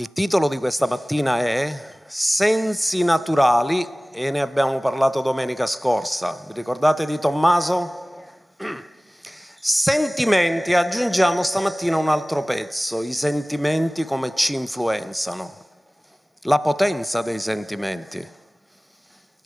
Il titolo di questa mattina è Sensi naturali e ne abbiamo parlato domenica scorsa. Vi ricordate di Tommaso? Sentimenti, aggiungiamo stamattina un altro pezzo, i sentimenti come ci influenzano, la potenza dei sentimenti.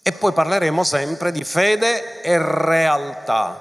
E poi parleremo sempre di fede e realtà.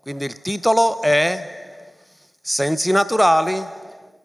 Quindi il titolo è Sensi naturali,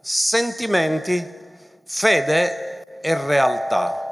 sentimenti, fede e realtà.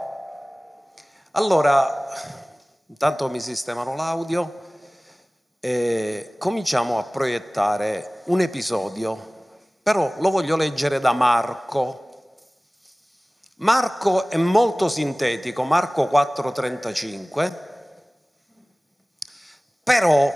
Allora, intanto mi sistemano l'audio e cominciamo a proiettare un episodio, però lo voglio leggere da Marco. Marco è molto sintetico, Marco 4:35, però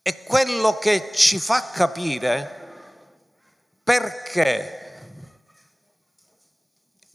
è quello che ci fa capire perché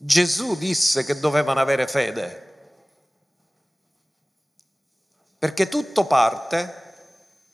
Gesù disse che dovevano avere fede? Perché tutto parte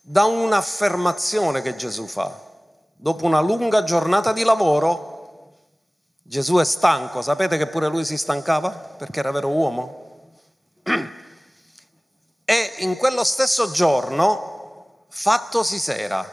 da un'affermazione che Gesù fa. Dopo una lunga giornata di lavoro, Gesù è stanco. Sapete che pure lui si stancava? Perché era vero uomo. E in quello stesso giorno, fattosi sera,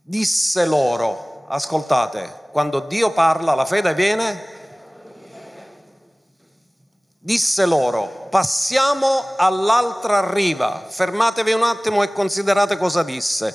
disse loro, ascoltate, quando Dio parla la fede viene disse loro, passiamo all'altra riva, fermatevi un attimo e considerate cosa disse.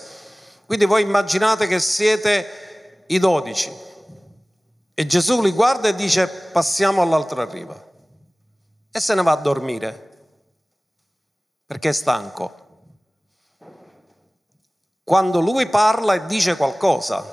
Quindi voi immaginate che siete i dodici e Gesù li guarda e dice passiamo all'altra riva e se ne va a dormire perché è stanco. Quando lui parla e dice qualcosa,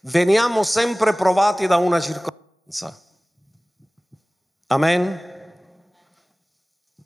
veniamo sempre provati da una circostanza. Amen?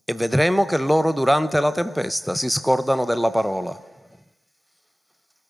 E vedremo che loro durante la tempesta si scordano della parola.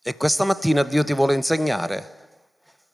E questa mattina Dio ti vuole insegnare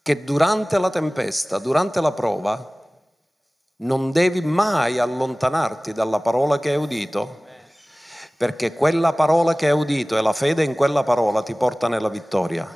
che durante la tempesta, durante la prova, non devi mai allontanarti dalla parola che hai udito, perché quella parola che hai udito e la fede in quella parola ti porta nella vittoria.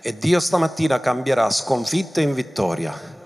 E Dio stamattina cambierà sconfitte in vittoria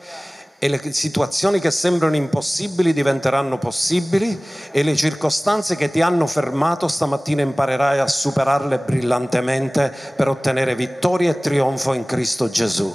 e le situazioni che sembrano impossibili diventeranno possibili e le circostanze che ti hanno fermato stamattina imparerai a superarle brillantemente per ottenere vittoria e trionfo in Cristo Gesù.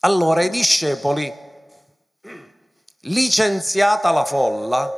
Allora i discepoli, licenziata la folla,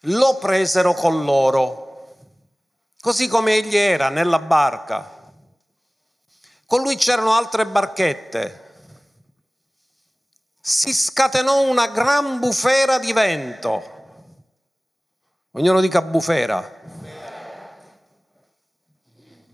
lo presero con loro, così come egli era nella barca. Con lui c'erano altre barchette si scatenò una gran bufera di vento. Ognuno dica bufera.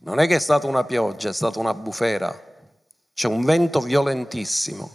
Non è che è stata una pioggia, è stata una bufera. C'è un vento violentissimo.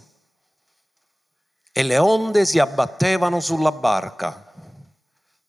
E le onde si abbattevano sulla barca,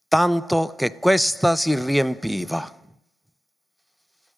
tanto che questa si riempiva.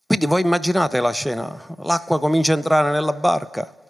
Quindi voi immaginate la scena, l'acqua comincia a entrare nella barca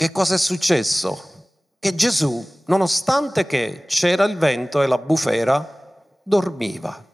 che cosa è successo? Che Gesù, nonostante che c'era il vento e la bufera, dormiva.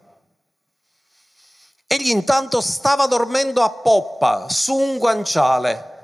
Egli intanto stava dormendo a poppa su un guanciale.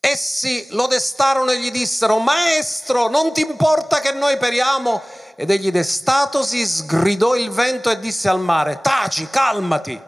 Essi lo destarono e gli dissero, Maestro, non ti importa che noi periamo? Ed egli destatosi sgridò il vento e disse al mare, Taci, calmati.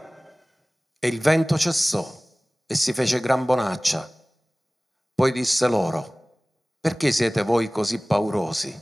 E il vento cessò e si fece gran bonaccia. Poi disse loro, perché siete voi così paurosi?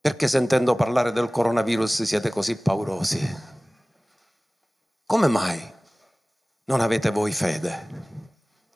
Perché sentendo parlare del coronavirus siete così paurosi? Come mai non avete voi fede?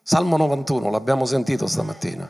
Salmo 91, l'abbiamo sentito stamattina.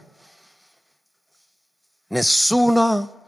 Nessuna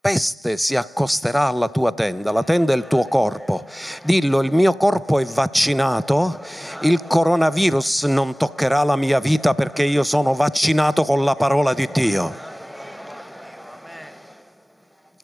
peste si accosterà alla tua tenda, la tenda è il tuo corpo. Dillo, il mio corpo è vaccinato, il coronavirus non toccherà la mia vita perché io sono vaccinato con la parola di Dio.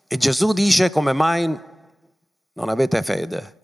E Gesù dice come mai non avete fede.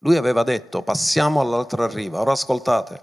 Lui aveva detto passiamo all'altra riva. Ora ascoltate.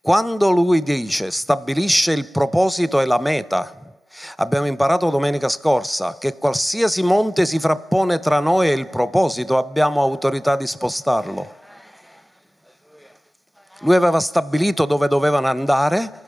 Quando lui dice stabilisce il proposito e la meta, Abbiamo imparato domenica scorsa che qualsiasi monte si frappone tra noi e il proposito abbiamo autorità di spostarlo. Lui aveva stabilito dove dovevano andare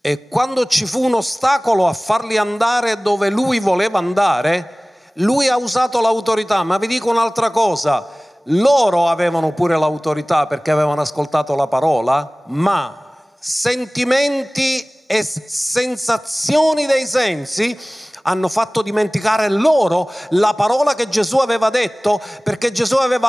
e quando ci fu un ostacolo a farli andare dove lui voleva andare, lui ha usato l'autorità. Ma vi dico un'altra cosa, loro avevano pure l'autorità perché avevano ascoltato la parola, ma sentimenti e sensazioni dei sensi hanno fatto dimenticare loro la parola che Gesù aveva detto perché Gesù aveva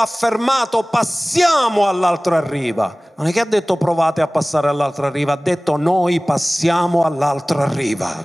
affermato passiamo all'altra riva. Non è che ha detto provate a passare all'altra riva, ha detto noi passiamo all'altra riva.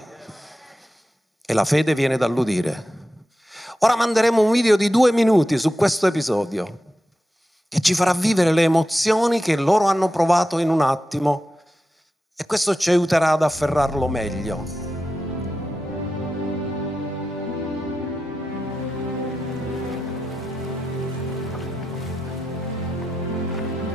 E la fede viene dall'udire. Ora manderemo un video di due minuti su questo episodio che ci farà vivere le emozioni che loro hanno provato in un attimo e questo ci aiuterà ad afferrarlo meglio.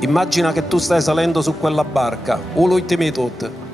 Immagina che tu stai salendo su quella barca, ultimi tutti.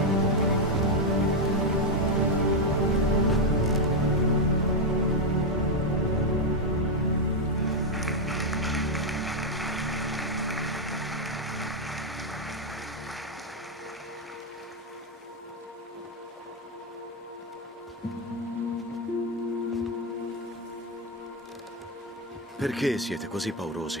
Perché siete così paurosi?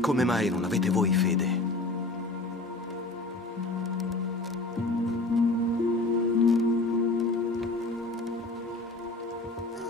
Come mai non avete voi fede?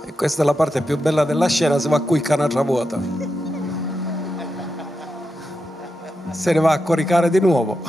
E questa è la parte più bella della scena, si va qui canatra vuota. Se ne va a coricare di nuovo.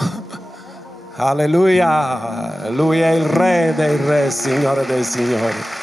Alleluia! Lui è il re dei re, Signore dei signori.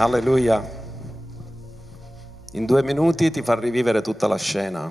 Alleluia. In due minuti ti fa rivivere tutta la scena.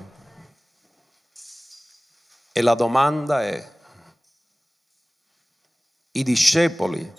E la domanda è, i discepoli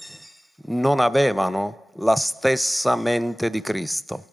non avevano la stessa mente di Cristo.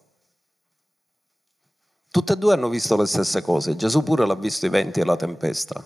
Tutte e due hanno visto le stesse cose, Gesù pure l'ha visto i venti e la tempesta.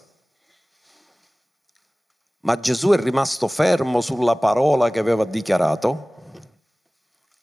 Ma Gesù è rimasto fermo sulla parola che aveva dichiarato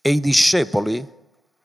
e i discepoli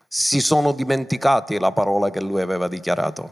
si sono dimenticati la parola che lui aveva dichiarato.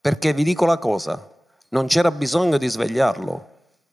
Perché vi dico la cosa, non c'era bisogno di svegliarlo,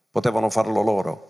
potevano farlo loro.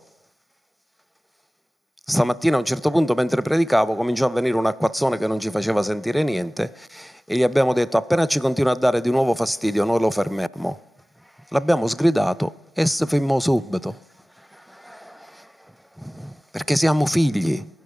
Stamattina a un certo punto mentre predicavo cominciò a venire un acquazzone che non ci faceva sentire niente e gli abbiamo detto appena ci continua a dare di nuovo fastidio noi lo fermiamo. L'abbiamo sgridato e si fermò subito. Perché siamo figli.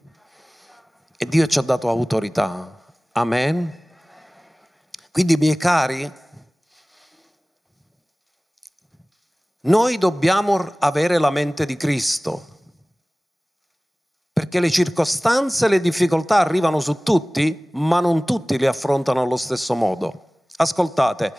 E Dio ci ha dato autorità. Amen. Quindi, miei cari, noi dobbiamo avere la mente di Cristo. Perché le circostanze e le difficoltà arrivano su tutti, ma non tutti le affrontano allo stesso modo. Ascoltate,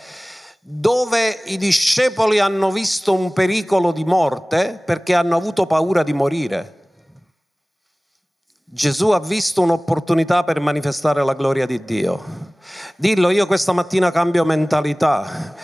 dove i discepoli hanno visto un pericolo di morte perché hanno avuto paura di morire. Gesù ha visto un'opportunità per manifestare la gloria di Dio. Dillo, io questa mattina cambio mentalità.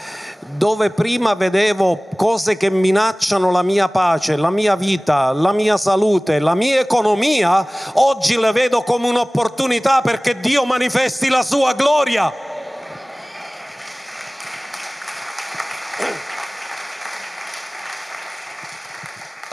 Dove prima vedevo cose che minacciano la mia pace, la mia vita, la mia salute, la mia economia, oggi le vedo come un'opportunità perché Dio manifesti la sua gloria.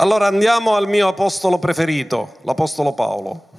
Allora andiamo al mio apostolo preferito, l'apostolo Paolo,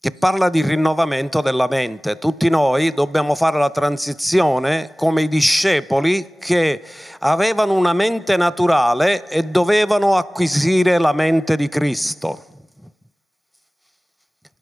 che parla di rinnovamento della mente. Tutti noi dobbiamo fare la transizione come i discepoli che avevano una mente naturale e dovevano acquisire la mente di Cristo.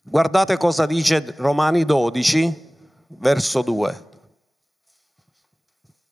Guardate cosa dice Romani 12, verso 2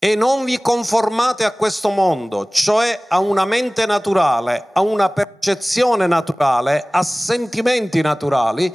e non vi conformate a questo mondo, cioè a una mente naturale, a una percezione naturale, a sentimenti naturali,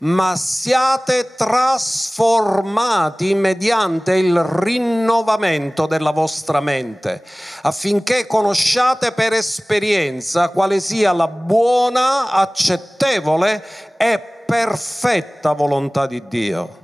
ma siate trasformati mediante il rinnovamento della vostra mente, affinché conosciate per esperienza quale sia la buona, accettevole e perfetta volontà di Dio.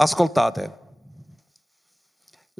Ascoltate,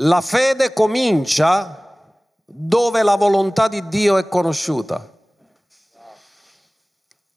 la fede comincia dove la volontà di Dio è conosciuta.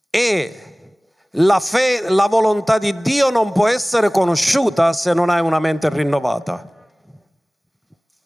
E la, fe- la volontà di Dio non può essere conosciuta se non hai una mente rinnovata.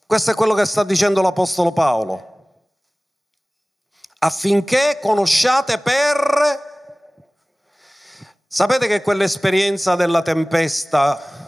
Questo è quello che sta dicendo l'Apostolo Paolo. Affinché conosciate per... Sapete che quell'esperienza della tempesta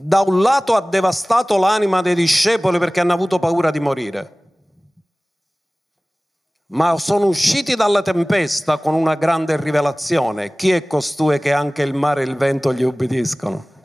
da un lato ha devastato l'anima dei discepoli perché hanno avuto paura di morire, ma sono usciti dalla tempesta con una grande rivelazione. Chi è costui che anche il mare e il vento gli ubbidiscono?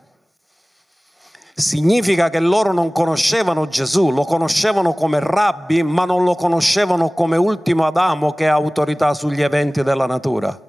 Significa che loro non conoscevano Gesù, lo conoscevano come rabbi, ma non lo conoscevano come ultimo Adamo che ha autorità sugli eventi della natura,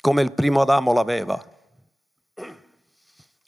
come il primo Adamo l'aveva.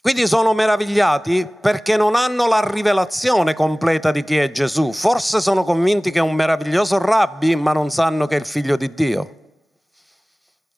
Quindi sono meravigliati perché non hanno la rivelazione completa di chi è Gesù. Forse sono convinti che è un meraviglioso rabbi, ma non sanno che è il figlio di Dio.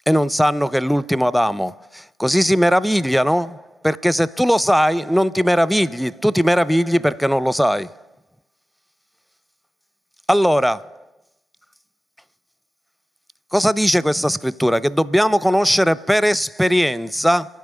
E non sanno che è l'ultimo Adamo. Così si meravigliano perché se tu lo sai non ti meravigli, tu ti meravigli perché non lo sai. Allora, cosa dice questa scrittura? Che dobbiamo conoscere per esperienza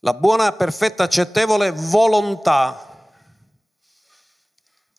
la buona, perfetta, accettevole volontà.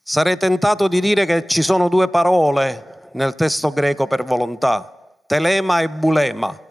Sarei tentato di dire che ci sono due parole nel testo greco per volontà, telema e bulema.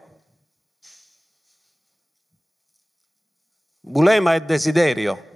Bulema è desiderio.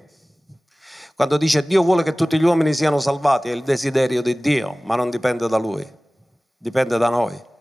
Quando dice Dio vuole che tutti gli uomini siano salvati, è il desiderio di Dio, ma non dipende da Lui, dipende da noi.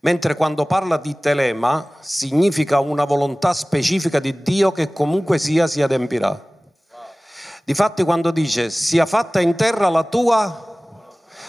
Mentre quando parla di telema significa una volontà specifica di Dio che comunque sia si adempirà. Difatti quando dice sia fatta in terra la tua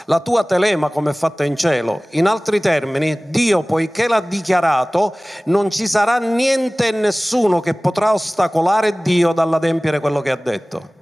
la tua telema come è fatta in cielo. In altri termini, Dio, poiché l'ha dichiarato, non ci sarà niente e nessuno che potrà ostacolare Dio dall'adempiere quello che ha detto.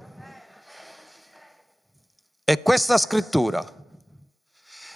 E questa scrittura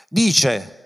dice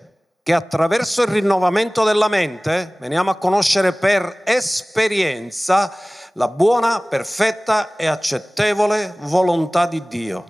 che attraverso il rinnovamento della mente veniamo a conoscere per esperienza la buona, perfetta e accettevole volontà di Dio.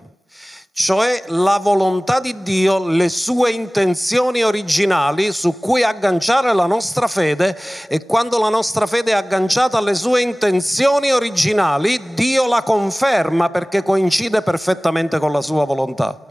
Cioè la volontà di Dio, le sue intenzioni originali su cui agganciare la nostra fede e quando la nostra fede è agganciata alle sue intenzioni originali, Dio la conferma perché coincide perfettamente con la sua volontà.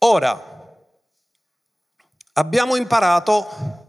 Ora, abbiamo imparato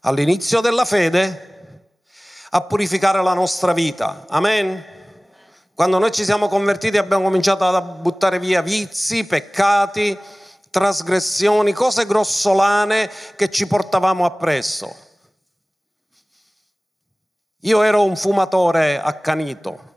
all'inizio della fede a purificare la nostra vita. Amen. Quando noi ci siamo convertiti abbiamo cominciato a buttare via vizi, peccati, trasgressioni, cose grossolane che ci portavamo appresso. Io ero un fumatore accanito.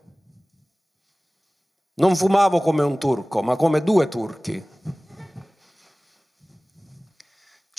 Non fumavo come un turco, ma come due turchi.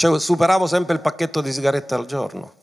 Cioè superavo sempre il pacchetto di sigarette al giorno.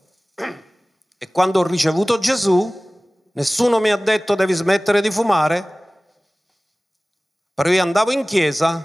E quando ho ricevuto Gesù, nessuno mi ha detto devi smettere di fumare, però io andavo in chiesa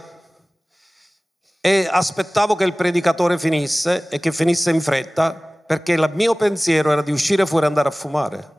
e aspettavo che il predicatore finisse e che finisse in fretta, perché il mio pensiero era di uscire fuori e andare a fumare.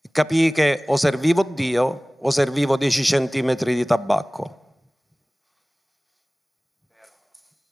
E capii che o servivo Dio o servivo 10 centimetri di tabacco.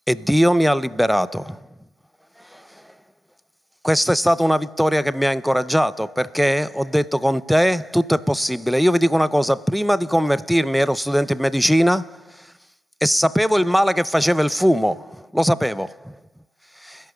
E Dio mi ha liberato. Questa è stata una vittoria che mi ha incoraggiato perché ho detto con te tutto è possibile. Io vi dico una cosa, prima di convertirmi ero studente in medicina e sapevo il male che faceva il fumo, lo sapevo.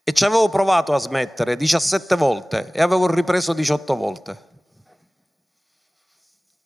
E ci avevo provato a smettere 17 volte e avevo ripreso 18 volte.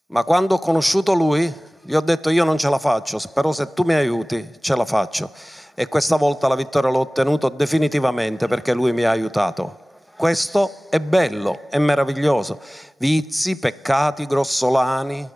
Ma quando ho conosciuto lui, gli ho detto io non ce la faccio, però se tu mi aiuti ce la faccio. E questa volta la vittoria l'ho ottenuta definitivamente perché lui mi ha aiutato. Questo è bello, è meraviglioso. Vizi, peccati, grossolani,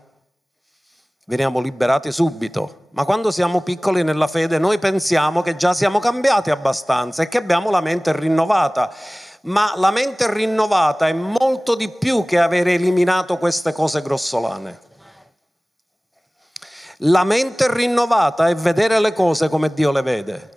veniamo liberati subito. Ma quando siamo piccoli nella fede noi pensiamo che già siamo cambiati abbastanza e che abbiamo la mente rinnovata. Ma la mente rinnovata è molto di più che avere eliminato queste cose grossolane. La mente rinnovata è vedere le cose come Dio le vede.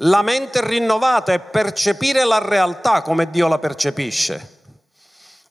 La mente rinnovata è percepire la realtà come Dio la percepisce.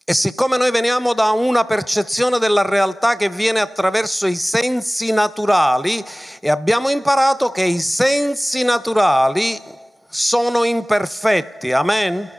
E siccome noi veniamo da una percezione della realtà che viene attraverso i sensi naturali e abbiamo imparato che i sensi naturali sono imperfetti, amen?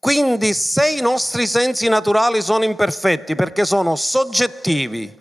Quindi se i nostri sensi naturali sono imperfetti perché sono soggettivi,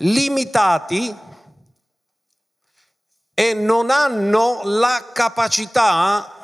limitati, e non hanno la capacità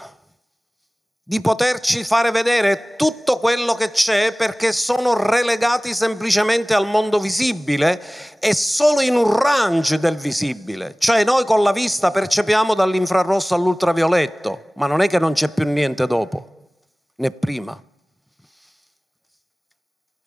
di poterci fare vedere tutto quello che c'è perché sono relegati semplicemente al mondo visibile e solo in un range del visibile. Cioè noi con la vista percepiamo dall'infrarosso all'ultravioletto, ma non è che non c'è più niente dopo, né prima.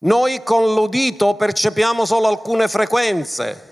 Noi con l'udito percepiamo solo alcune frequenze,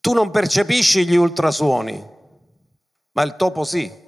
tu non percepisci gli ultrasuoni, ma il topo sì.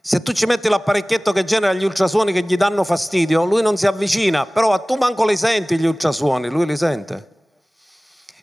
Se tu ci metti l'apparecchietto che genera gli ultrasuoni che gli danno fastidio, lui non si avvicina, però a tu manco li senti gli ultrasuoni, lui li sente.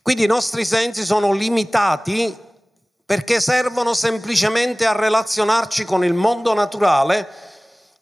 Quindi i nostri sensi sono limitati perché servono semplicemente a relazionarci con il mondo naturale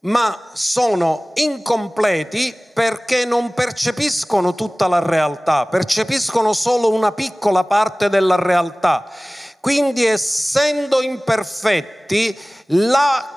ma sono incompleti perché non percepiscono tutta la realtà, percepiscono solo una piccola parte della realtà. Quindi essendo imperfetti, la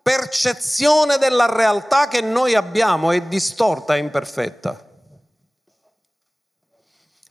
percezione della realtà che noi abbiamo è distorta e imperfetta.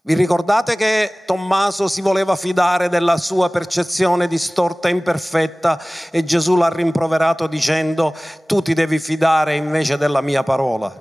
Vi ricordate che Tommaso si voleva fidare della sua percezione distorta e imperfetta e Gesù l'ha rimproverato dicendo tu ti devi fidare invece della mia parola?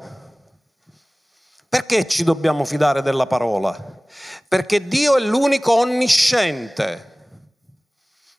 Perché ci dobbiamo fidare della parola? Perché Dio è l'unico onnisciente.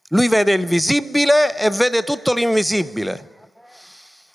Lui vede il visibile e vede tutto l'invisibile.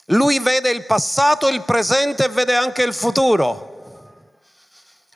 Lui vede il passato, il presente e vede anche il futuro.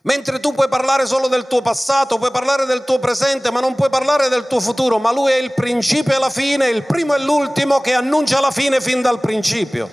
Mentre tu puoi parlare solo del tuo passato, puoi parlare del tuo presente, ma non puoi parlare del tuo futuro, ma lui è il principio e la fine, il primo e l'ultimo che annuncia la fine fin dal principio.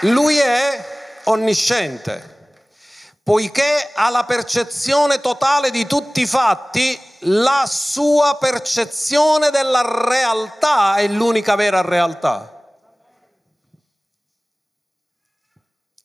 Lui è onnisciente, poiché ha la percezione totale di tutti i fatti, la sua percezione della realtà è l'unica vera realtà.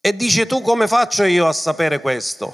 E dice tu come faccio io a sapere questo?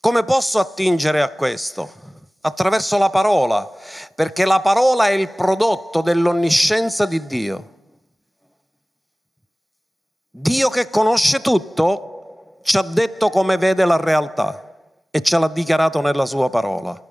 Come posso attingere a questo? Attraverso la parola, perché la parola è il prodotto dell'onniscienza di Dio. Dio che conosce tutto ci ha detto come vede la realtà e ce l'ha dichiarato nella sua parola.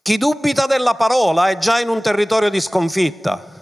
Chi dubita della parola è già in un territorio di sconfitta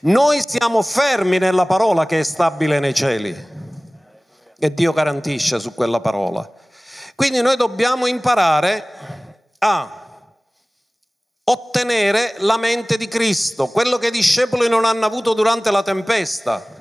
noi siamo fermi nella parola che è stabile nei cieli e Dio garantisce su quella parola. Quindi noi dobbiamo imparare a ottenere la mente di Cristo, quello che i discepoli non hanno avuto durante la tempesta.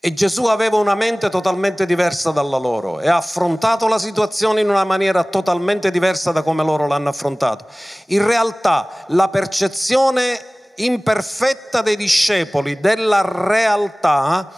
E Gesù aveva una mente totalmente diversa dalla loro e ha affrontato la situazione in una maniera totalmente diversa da come loro l'hanno affrontato. In realtà la percezione imperfetta dei discepoli della realtà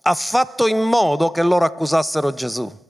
ha fatto in modo che loro accusassero Gesù.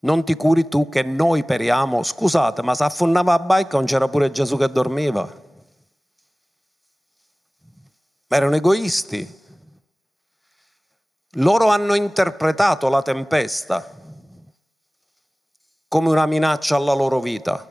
Non ti curi tu che noi periamo. Scusate, ma se affondava a bike non c'era pure Gesù che dormiva. Ma erano egoisti. Loro hanno interpretato la tempesta come una minaccia alla loro vita.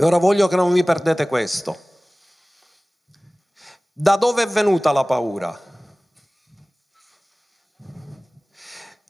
E ora voglio che non vi perdete questo. Da dove è venuta la paura?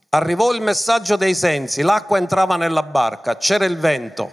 Arrivò il messaggio dei sensi, l'acqua entrava nella barca, c'era il vento.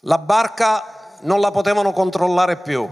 La barca non la potevano controllare più.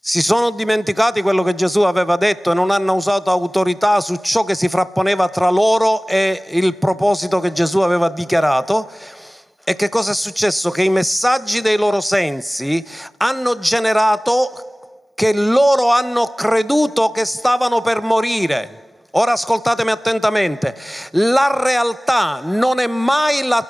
Si sono dimenticati quello che Gesù aveva detto e non hanno usato autorità su ciò che si frapponeva tra loro e il proposito che Gesù aveva dichiarato. E che cosa è successo? Che i messaggi dei loro sensi hanno generato che loro hanno creduto che stavano per morire. Ora ascoltatemi attentamente, la realtà non è mai la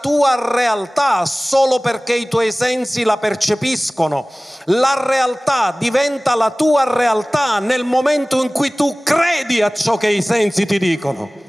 tua realtà solo perché i tuoi sensi la percepiscono. La realtà diventa la tua realtà nel momento in cui tu credi a ciò che i sensi ti dicono.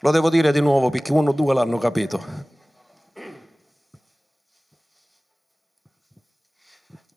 Lo devo dire di nuovo perché uno o due l'hanno capito.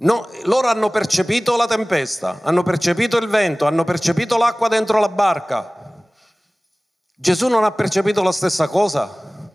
No, loro hanno percepito la tempesta, hanno percepito il vento, hanno percepito l'acqua dentro la barca. Gesù non ha percepito la stessa cosa.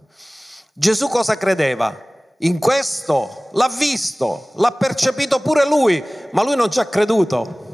Gesù cosa credeva? In questo l'ha visto, l'ha percepito pure lui, ma lui non ci ha creduto.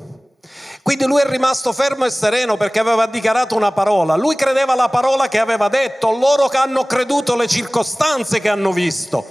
Quindi lui è rimasto fermo e sereno perché aveva dichiarato una parola. Lui credeva la parola che aveva detto, loro che hanno creduto le circostanze che hanno visto.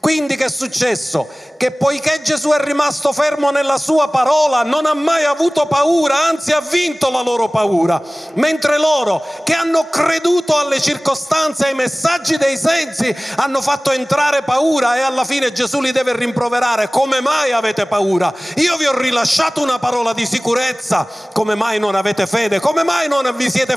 Quindi che è successo? Che poiché Gesù è rimasto fermo nella sua parola, non ha mai avuto paura, anzi ha vinto la loro paura, mentre loro che hanno creduto alle circostanze, ai messaggi dei sensi, hanno fatto entrare paura e alla fine Gesù li deve rimproverare. Come mai avete paura? Io vi ho rilasciato una parola di sicurezza, come mai non avete fede? Come mai non vi siete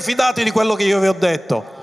fidati di quello che io vi ho detto?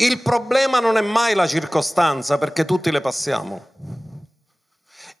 Il problema non è mai la circostanza perché tutti le passiamo.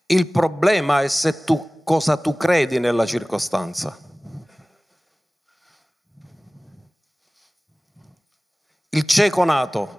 Il problema è se tu, cosa tu credi nella circostanza. Il cieco nato.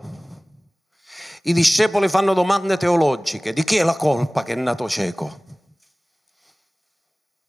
I discepoli fanno domande teologiche. Di chi è la colpa che è nato cieco?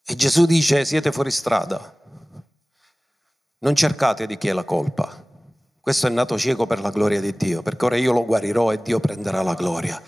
E Gesù dice siete fuori strada. Non cercate di chi è la colpa questo è nato cieco per la gloria di Dio, perché ora io lo guarirò e Dio prenderà la gloria.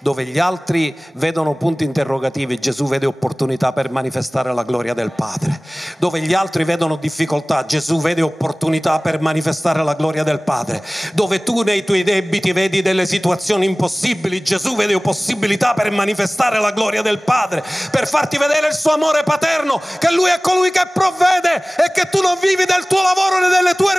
Dove gli altri vedono punti interrogativi, Gesù vede opportunità per manifestare la gloria del Padre. Dove gli altri vedono difficoltà, Gesù vede opportunità per manifestare la gloria del Padre. Dove tu nei tuoi debiti vedi delle situazioni impossibili, Gesù vede possibilità per manifestare la gloria del Padre, per farti vedere il suo amore paterno, che Lui è colui che provvede e che tu non vivi del tuo lavoro né delle tue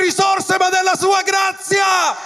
risorse, ma della sua sua grazia.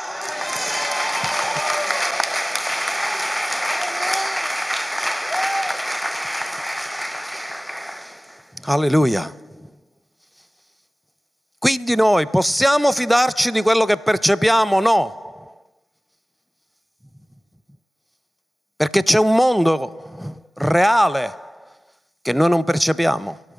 Alleluia. Quindi noi possiamo fidarci di quello che percepiamo? No. Perché c'è un mondo reale che noi non percepiamo.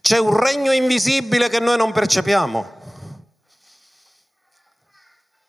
C'è un regno invisibile che noi non percepiamo.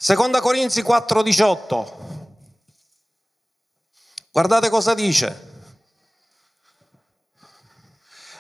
Seconda Corinzi 4:18. Guardate cosa dice.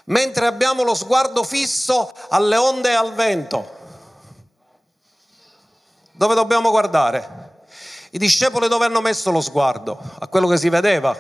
Mentre abbiamo lo sguardo fisso alle onde e al vento. Dove dobbiamo guardare? I discepoli dove hanno messo lo sguardo? A quello che si vedeva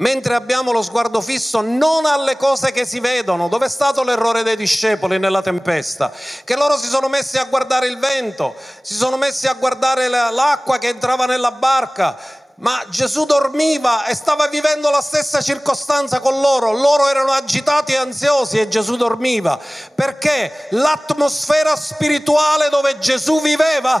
mentre abbiamo lo sguardo fisso non alle cose che si vedono. Dove è stato l'errore dei discepoli nella tempesta? Che loro si sono messi a guardare il vento, si sono messi a guardare l'acqua che entrava nella barca. Ma Gesù dormiva e stava vivendo la stessa circostanza con loro. Loro erano agitati e ansiosi e Gesù dormiva. Perché l'atmosfera spirituale dove Gesù viveva,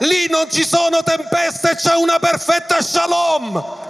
lì non ci sono tempeste, c'è una perfetta shalom.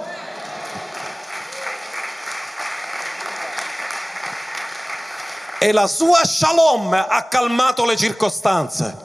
E la sua shalom ha calmato le circostanze,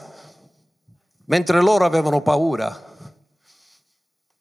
mentre loro avevano paura.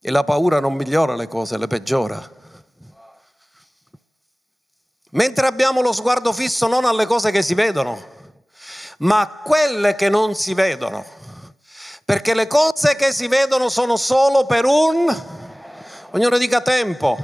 E la paura non migliora le cose, le peggiora. Mentre abbiamo lo sguardo fisso non alle cose che si vedono, ma a quelle che non si vedono. Perché le cose che si vedono sono solo per un, ognuno dica tempo,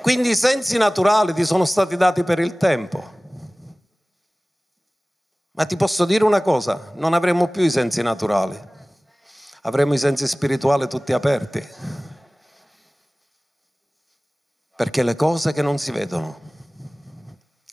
Quindi i sensi naturali ti sono stati dati per il tempo. Ma ti posso dire una cosa, non avremo più i sensi naturali, avremo i sensi spirituali tutti aperti. Perché le cose che non si vedono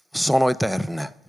sono eterne.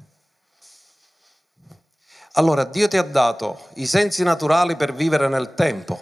Allora Dio ti ha dato i sensi naturali per vivere nel tempo,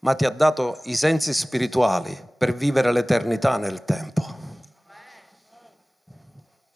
ma ti ha dato i sensi spirituali per vivere l'eternità nel tempo.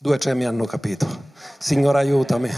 Due tre mi hanno capito. Signore aiutami.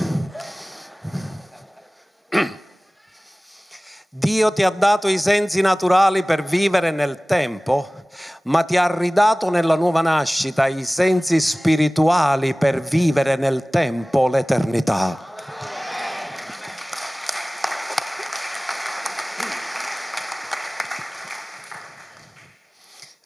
Dio ti ha dato i sensi naturali per vivere nel tempo, ma ti ha ridato nella nuova nascita i sensi spirituali per vivere nel tempo l'eternità.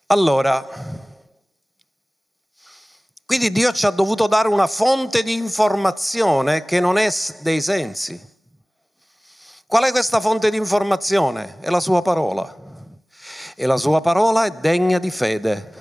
Allora, quindi Dio ci ha dovuto dare una fonte di informazione che non è dei sensi. Qual è questa fonte di informazione? È la sua parola. E la sua parola è degna di fede.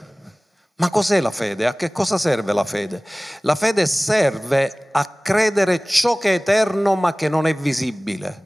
Ma cos'è la fede? A che cosa serve la fede? La fede serve a credere ciò che è eterno ma che non è visibile,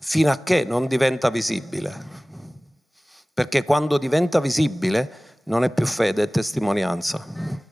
fino a che non diventa visibile. Perché quando diventa visibile non è più fede, è testimonianza.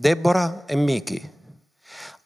Deborah e Miki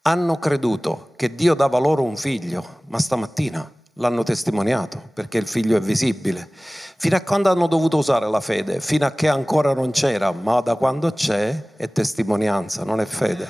hanno creduto che Dio dava loro un figlio, ma stamattina l'hanno testimoniato perché il figlio è visibile. Fino a quando hanno dovuto usare la fede? Fino a che ancora non c'era, ma da quando c'è è testimonianza, non è fede.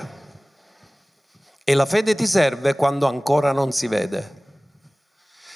E la fede ti serve quando ancora non si vede.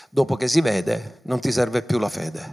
Dopo che si vede, non ti serve più la fede.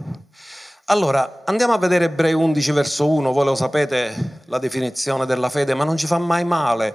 Allora, andiamo a vedere Ebrei 11 verso 1, voi lo sapete la definizione della fede, ma non ci fa mai male,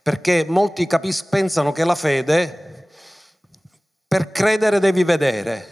perché molti capis- pensano che la fede, per credere devi vedere,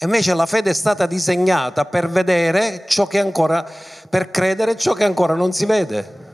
invece la fede è stata disegnata per vedere ciò che ancora, per credere ciò che ancora non si vede.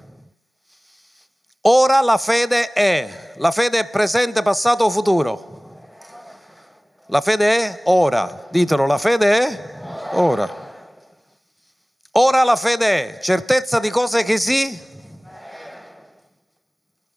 Ora la fede è, la fede è presente, passato o futuro? La fede è ora, ditelo, la fede è ora. Ora la fede è certezza di cose che sì.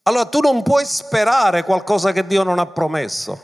Allora tu non puoi sperare qualcosa che Dio non ha promesso.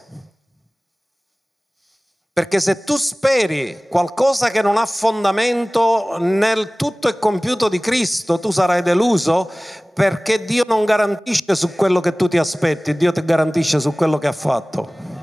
Perché se tu speri qualcosa che non ha fondamento nel tutto e compiuto di Cristo, tu sarai deluso perché Dio non garantisce su quello che tu ti aspetti, Dio ti garantisce su quello che ha fatto.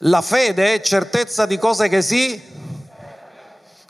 La fede è certezza di cose che sì.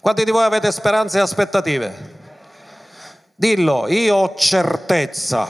Quanti di voi avete speranze e aspettative? Dillo, io ho certezza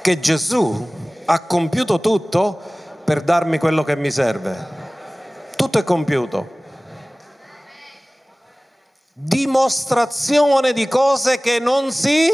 che Gesù ha compiuto tutto per darmi quello che mi serve. Tutto è compiuto. Dimostrazione di cose che non si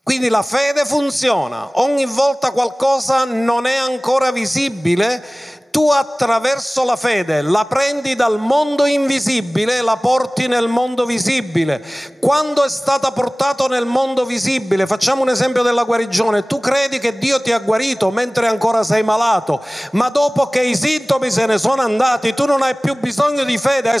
quindi la fede funziona, ogni volta qualcosa non è ancora visibile, tu attraverso la fede la prendi dal mondo invisibile e la porti nel mondo visibile. Quando è stata portata nel mondo visibile, facciamo un esempio della guarigione, tu credi che Dio ti ha guarito mentre ancora sei malato, ma dopo che i sintomi se ne sono andati, tu non hai più bisogno di fede, hai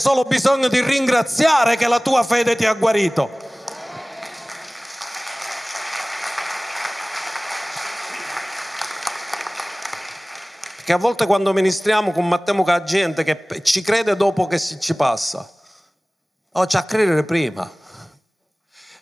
solo bisogno di ringraziare che la tua fede ti ha guarito. Che a volte quando ministriamo combattiamo con la gente che ci crede dopo che ci passa. No, c'è a credere prima.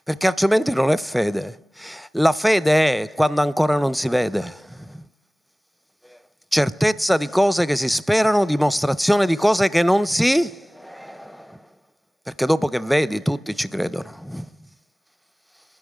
Perché altrimenti non è fede. La fede è quando ancora non si vede. Certezza di cose che si sperano, dimostrazione di cose che non si... Perché dopo che vedi tutti ci credono.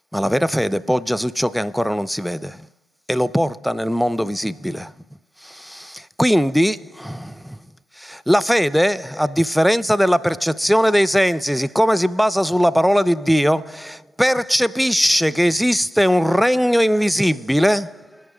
Ma la vera fede poggia su ciò che ancora non si vede e lo porta nel mondo visibile. Quindi la fede, a differenza della percezione dei sensi, siccome si basa sulla parola di Dio, percepisce che esiste un regno invisibile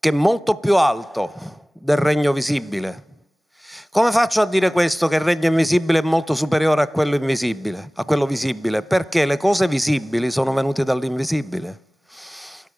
che è molto più alto del regno visibile. Come faccio a dire questo che il regno invisibile è molto superiore a quello invisibile, a quello visibile? Perché le cose visibili sono venute dall'invisibile.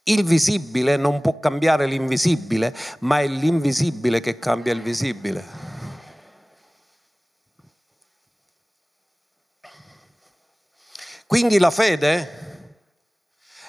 Il visibile non può cambiare l'invisibile, ma è l'invisibile che cambia il visibile. Quindi la fede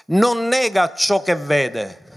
non nega ciò che vede,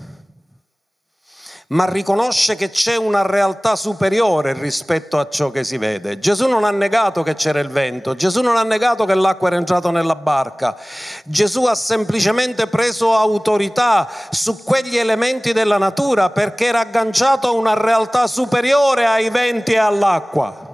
ma riconosce che c'è una realtà superiore rispetto a ciò che si vede. Gesù non ha negato che c'era il vento, Gesù non ha negato che l'acqua era entrata nella barca, Gesù ha semplicemente preso autorità su quegli elementi della natura perché era agganciato a una realtà superiore ai venti e all'acqua.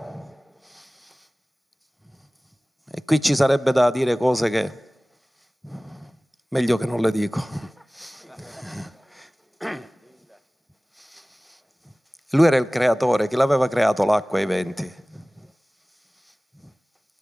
E qui ci sarebbe da dire cose che meglio che non le dico. Lui era il creatore, chi l'aveva creato l'acqua e i venti.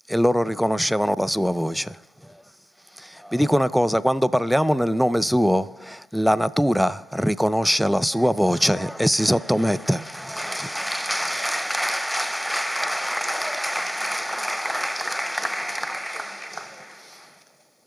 E loro riconoscevano la sua voce. Vi dico una cosa, quando parliamo nel nome suo, la natura riconosce la sua voce e si sottomette.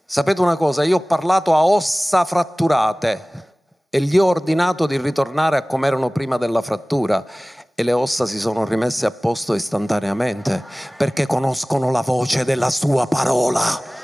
Sapete una cosa, io ho parlato a ossa fratturate, e gli ho ordinato di ritornare a come erano prima della frattura e le ossa si sono rimesse a posto istantaneamente perché conoscono la voce della sua parola.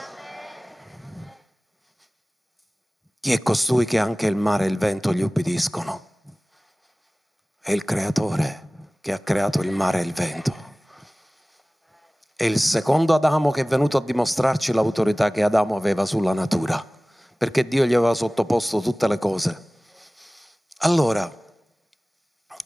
Chi è costui che anche il mare e il vento gli ubbidiscono? È il creatore che ha creato il mare e il vento. È il secondo Adamo che è venuto a dimostrarci l'autorità che Adamo aveva sulla natura, perché Dio gli aveva sottoposto tutte le cose. Allora,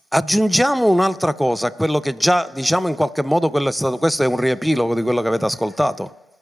aggiungiamo un'altra cosa a quello che già, diciamo in qualche modo, è stato, questo è un riepilogo di quello che avete ascoltato,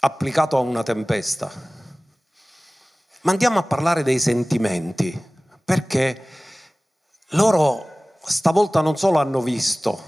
applicato a una tempesta. Ma andiamo a parlare dei sentimenti, perché loro stavolta non solo hanno visto,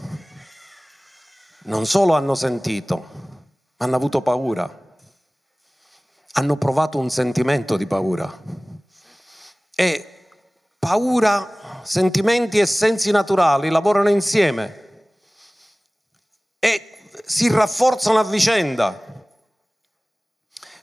non solo hanno sentito, ma hanno avuto paura, hanno provato un sentimento di paura. E paura, sentimenti e sensi naturali lavorano insieme e si rafforzano a vicenda.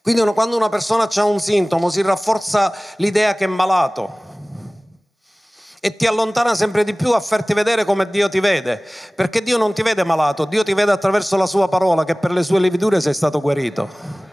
Quindi quando una persona ha un sintomo si rafforza l'idea che è malato e ti allontana sempre di più a farti vedere come Dio ti vede, perché Dio non ti vede malato, Dio ti vede attraverso la sua parola che per le sue lividure sei stato guarito.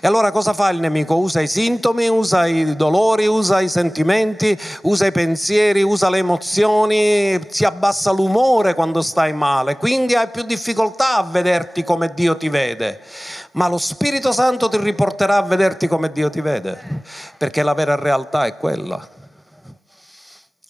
E allora cosa fa il nemico? Usa i sintomi, usa i dolori, usa i sentimenti, usa i pensieri, usa le emozioni, si abbassa l'umore quando stai male, quindi hai più difficoltà a vederti come Dio ti vede. Ma lo Spirito Santo ti riporterà a vederti come Dio ti vede, perché la vera realtà è quella.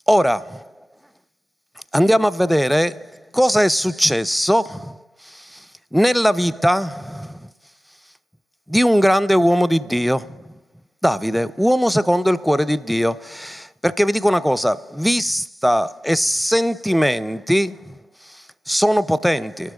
Ora, andiamo a vedere cosa è successo nella vita di un grande uomo di Dio, Davide, uomo secondo il cuore di Dio. Perché vi dico una cosa, vista e sentimenti sono potenti.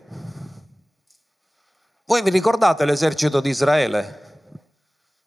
Voi vi ricordate l'esercito di Israele?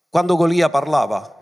Quando Golia parlava?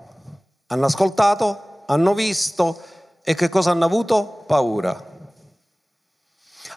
Hanno ascoltato, hanno visto e che cosa hanno avuto? Paura.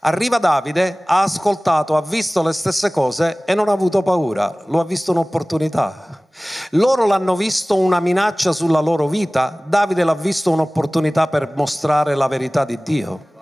Arriva Davide, ha ascoltato, ha visto le stesse cose e non ha avuto paura, lo ha visto un'opportunità. Loro l'hanno visto una minaccia sulla loro vita, Davide l'ha visto un'opportunità per mostrare la verità di Dio.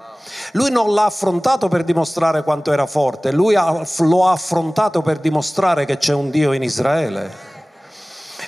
Lui non l'ha affrontato per dimostrare quanto era forte, lui lo ha affrontato per dimostrare che c'è un Dio in Israele.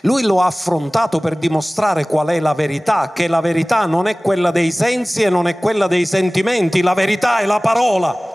Lui lo ha affrontato per dimostrare qual è la verità, che la verità non è quella dei sensi e non è quella dei sentimenti, la verità è la parola.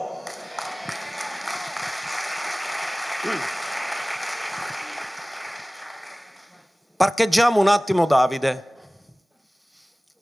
Parcheggiamo un attimo Davide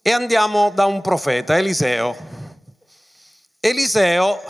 e andiamo da un profeta, Eliseo. Eliseo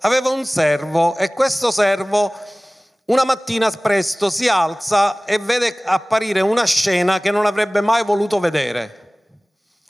aveva un servo e questo servo una mattina presto si alza e vede apparire una scena che non avrebbe mai voluto vedere.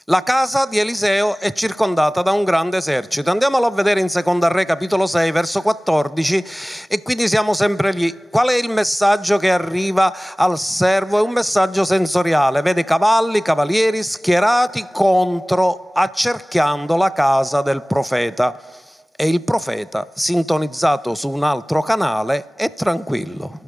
La casa di Eliseo è circondata da un grande esercito. Andiamolo a vedere in Seconda Re, capitolo 6, verso 14, e quindi siamo sempre lì. Qual è il messaggio che arriva al servo? È un messaggio sensoriale. Vede cavalli, cavalieri schierati contro, accerchiando la casa del profeta e il profeta, sintonizzato su un altro canale, è tranquillo.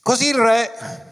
Così il re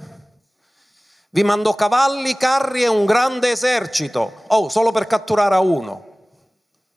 Vi mando cavalli, carri e un grande esercito. Oh, solo per catturare a uno.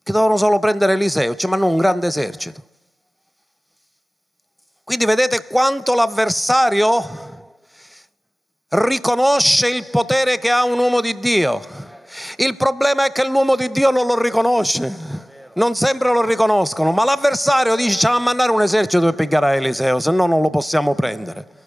Che dovevano solo prendere Eliseo, cioè, ma non un grande esercito. Quindi vedete quanto l'avversario riconosce il potere che ha un uomo di Dio. Il problema è che l'uomo di Dio non lo riconosce. Non sempre lo riconoscono, ma l'avversario dice c'ha a mandare un esercito per pigliare Eliseo, se no non lo possiamo prendere.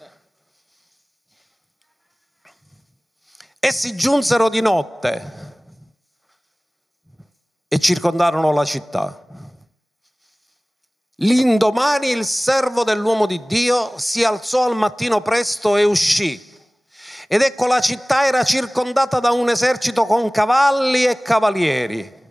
Essi giunsero di notte e circondarono la città. L'indomani il servo dell'uomo di Dio si alzò al mattino presto e uscì. Ed ecco la città era circondata da un esercito con cavalli e cavalieri.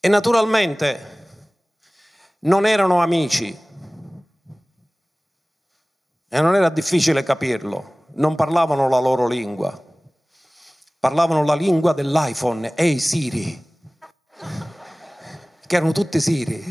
E naturalmente non erano amici. E non era difficile capirlo non parlavano la loro lingua, parlavano la lingua dell'iPhone, ehi Siri, che erano tutti Siri.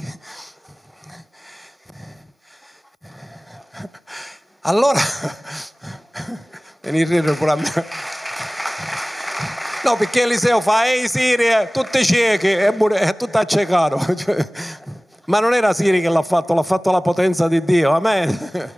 Allora, venire pure a me. No, perché Eliseo fa, ehi Siri, eh, tutti ciechi, è, è tutto accecato. Ma non era Siri che l'ha fatto, l'ha fatto la potenza di Dio, amen.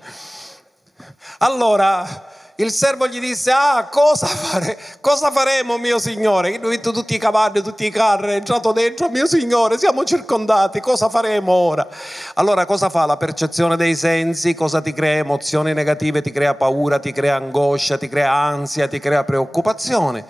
Allora, il servo gli disse, ah, cosa, fare, cosa faremo mio signore? Io ho visto tutti i cavalli, tutti i carri, è entrato dentro, mio signore, siamo circondati, cosa faremo ora? Allora cosa fa la percezione dei sensi? Cosa ti crea emozioni negative? Ti crea paura, ti crea angoscia, ti crea ansia, ti crea preoccupazione?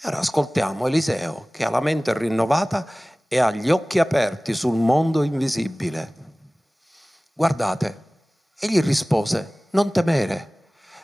E ora ascoltiamo Eliseo che ha la mente rinnovata e ha gli occhi aperti sul mondo invisibile. Guardate, egli rispose, non temere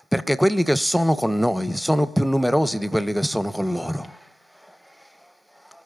perché quelli che sono con noi sono più numerosi di quelli che sono con loro.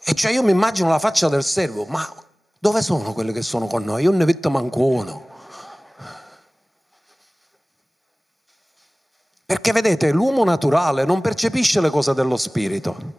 E cioè io mi immagino la faccia del servo, ma dove sono quelli che sono con noi? Io ne vedo manco uno. Perché vedete, l'uomo naturale non percepisce le cose dello spirito.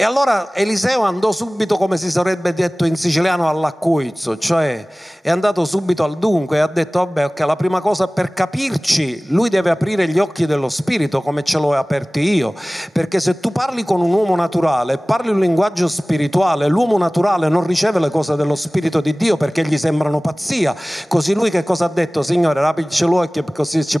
E allora Eliseo andò subito, come si sarebbe detto in siciliano, all'accuizzo, cioè è andato subito al dunque e ha detto, vabbè, ok, la prima cosa per capirci, lui deve aprire gli occhi dello spirito come ce l'ho aperti io, perché se tu parli con un uomo naturale, parli un linguaggio spirituale, l'uomo naturale non riceve le cose dello spirito di Dio perché gli sembrano pazzia, così lui che cosa ha detto? Signore, aprici gli occhi così ci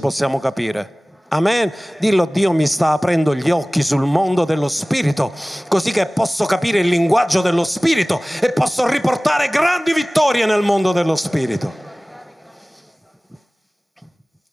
possiamo capire. Amen. Dillo, Dio mi sta aprendo gli occhi sul mondo dello spirito, così che posso capire il linguaggio dello spirito e posso riportare grandi vittorie nel mondo dello spirito.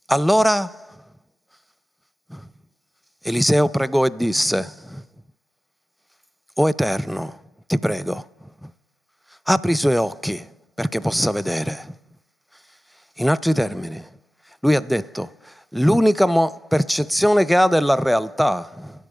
Allora Eliseo pregò e disse, O Eterno, ti prego, apri i suoi occhi perché possa vedere. In altri termini, lui ha detto, l'unica percezione che ha della realtà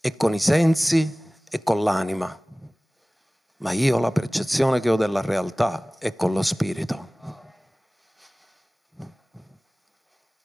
è con i sensi e con l'anima, ma io la percezione che ho della realtà è con lo spirito.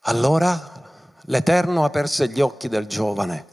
Allora l'Eterno aperse gli occhi del giovane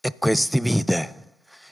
e questi vide.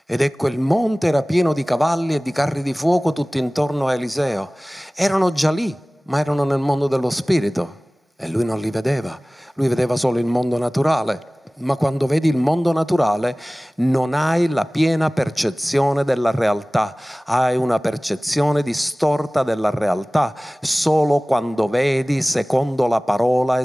Ed ecco il monte era pieno di cavalli e di carri di fuoco tutto intorno a Eliseo. Erano già lì, ma erano nel mondo dello spirito e lui non li vedeva, lui vedeva solo il mondo naturale. Ma quando vedi il mondo naturale non hai la piena percezione della realtà, hai una percezione distorta della realtà solo quando vedi secondo la parola e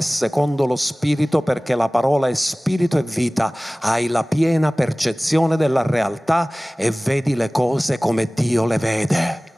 secondo lo spirito, perché la parola è spirito e vita, hai la piena percezione della realtà e vedi le cose come Dio le vede.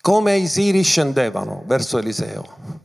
Come i siri scendevano verso Eliseo.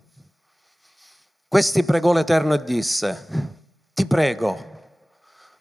Questi pregò l'Eterno e disse, ti prego,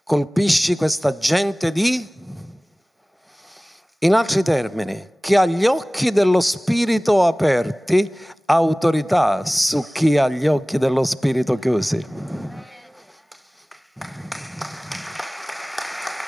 colpisci questa gente di... In altri termini, che ha gli occhi dello Spirito aperti, autorità su chi ha gli occhi dello Spirito chiusi.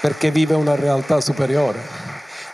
Perché vive una realtà superiore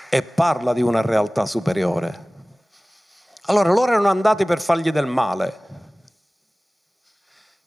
e parla di una realtà superiore. Allora loro erano andati per fargli del male.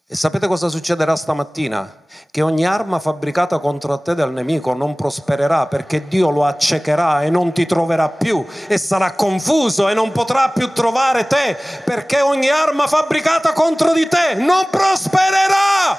E sapete cosa succederà stamattina? che ogni arma fabbricata contro te dal nemico non prospererà perché Dio lo accecherà e non ti troverà più e sarà confuso e non potrà più trovare te perché ogni arma fabbricata contro di te non prospererà.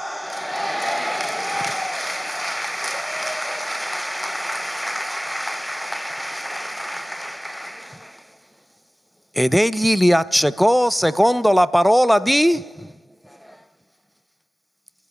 Ed egli li accecò secondo la parola di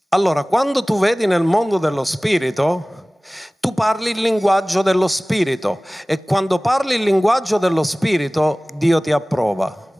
allora, quando tu vedi nel mondo dello spirito, tu parli il linguaggio dello spirito e quando parli il linguaggio dello spirito, Dio ti approva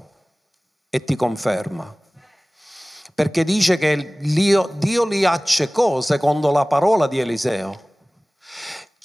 e ti conferma. Perché dice che Dio, Dio li accecò secondo la parola di Eliseo.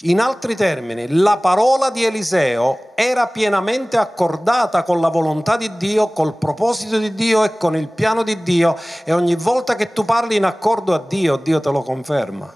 In altri termini, la parola di Eliseo era pienamente accordata con la volontà di Dio, col proposito di Dio e con il piano di Dio e ogni volta che tu parli in accordo a Dio, Dio te lo conferma.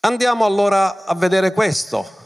Andiamo allora a vedere questo.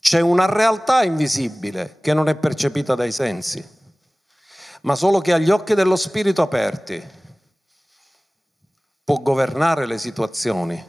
C'è una realtà invisibile che non è percepita dai sensi, ma solo che ha gli occhi dello Spirito aperti può governare le situazioni.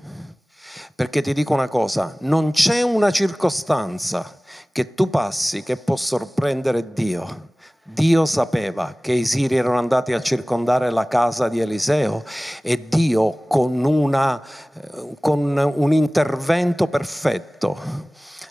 Perché ti dico una cosa, non c'è una circostanza che tu passi che può sorprendere Dio. Dio sapeva che i siri erano andati a circondare la casa di Eliseo e Dio con, una, eh, con un intervento perfetto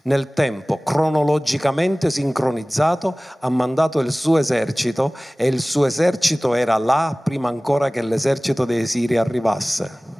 nel tempo cronologicamente sincronizzato, ha mandato il suo esercito e il suo esercito era là prima ancora che l'esercito dei Siri arrivasse.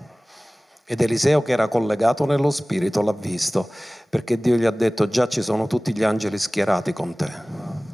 Ed Eliseo che era collegato nello spirito l'ha visto, perché Dio gli ha detto già ci sono tutti gli angeli schierati con te.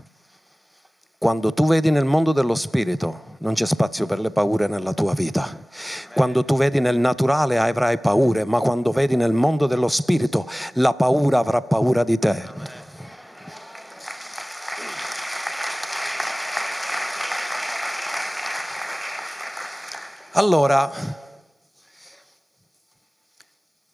Quando tu vedi nel mondo dello spirito non c'è spazio per le paure nella tua vita. Quando tu vedi nel naturale avrai paure, ma quando vedi nel mondo dello spirito la paura avrà paura di te. Allora,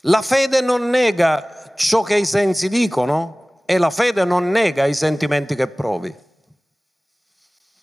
la fede non nega ciò che i sensi dicono, e la fede non nega i sentimenti che provi,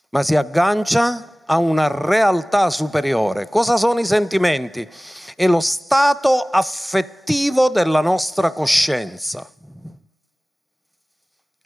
ma si aggancia a una realtà superiore. Cosa sono i sentimenti? È lo stato affettivo della nostra coscienza.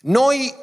Noi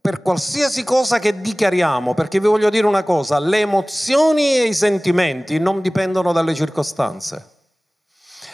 per qualsiasi cosa che dichiariamo, perché vi voglio dire una cosa, le emozioni e i sentimenti non dipendono dalle circostanze,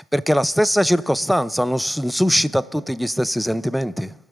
perché la stessa circostanza non suscita tutti gli stessi sentimenti.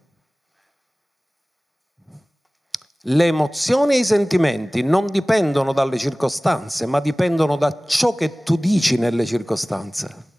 Le emozioni e i sentimenti non dipendono dalle circostanze, ma dipendono da ciò che tu dici nelle circostanze.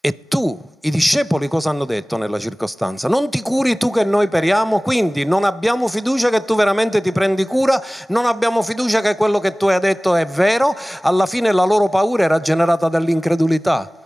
E tu, i discepoli, cosa hanno detto nella circostanza? Non ti curi tu che noi periamo, quindi non abbiamo fiducia che tu veramente ti prendi cura, non abbiamo fiducia che quello che tu hai detto è vero. Alla fine la loro paura era generata dall'incredulità.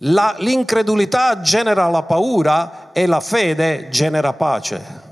La, l'incredulità genera la paura e la fede genera pace.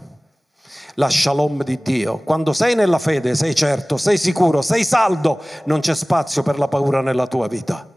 La shalom di Dio. Quando sei nella fede sei certo, sei sicuro, sei saldo, non c'è spazio per la paura nella tua vita.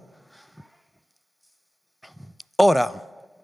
Ora,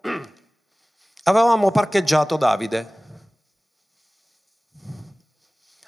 avevamo parcheggiato Davide.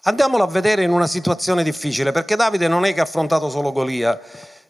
Andiamolo a vedere in una situazione difficile, perché Davide non è che ha affrontato solo Golia,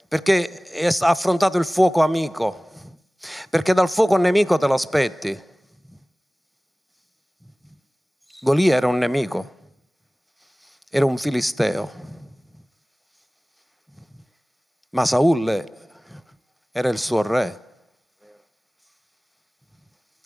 perché ha affrontato il fuoco amico, perché dal fuoco nemico te lo aspetti. Golia era un nemico, era un filisteo, ma Saul era il suo re.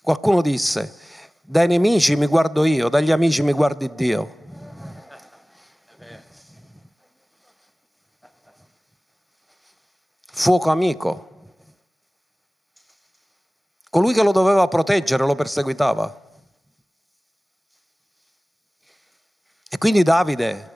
Qualcuno disse, dai nemici mi guardo io, dagli amici mi guardi Dio. Fuoco amico, Colui che lo doveva proteggere lo perseguitava. E quindi Davide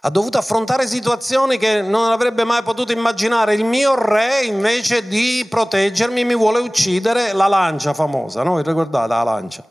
ha dovuto affrontare situazioni che non avrebbe mai potuto immaginare. Il mio re, invece di proteggermi, mi vuole uccidere la lancia famosa, no? Ricordate la lancia?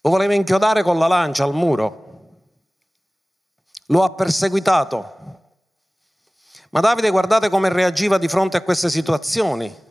Lo voleva inchiodare con la lancia al muro. Lo ha perseguitato. Ma Davide guardate come reagiva di fronte a queste situazioni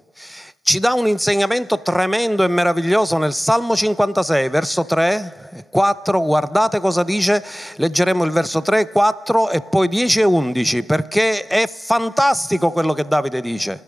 ci dà un insegnamento tremendo e meraviglioso nel Salmo 56, verso 3 e 4. Guardate cosa dice, leggeremo il verso 3, 4 e poi 10 e 11, perché è fantastico quello che Davide dice.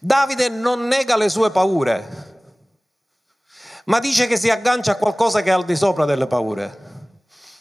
Davide non nega le sue paure, ma dice che si aggancia a qualcosa che è al di sopra delle paure.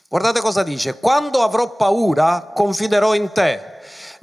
Guardate cosa dice, quando avrò paura confiderò in te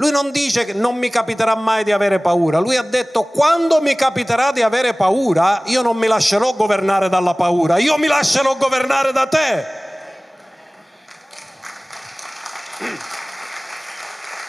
lui non dice che non mi capiterà mai di avere paura, lui ha detto quando mi capiterà di avere paura io non mi lascerò governare dalla paura, io mi lascerò governare da te.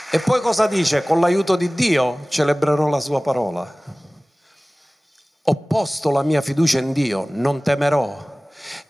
E poi cosa dice? Con l'aiuto di Dio celebrerò la sua parola. Ho posto la mia fiducia in Dio, non temerò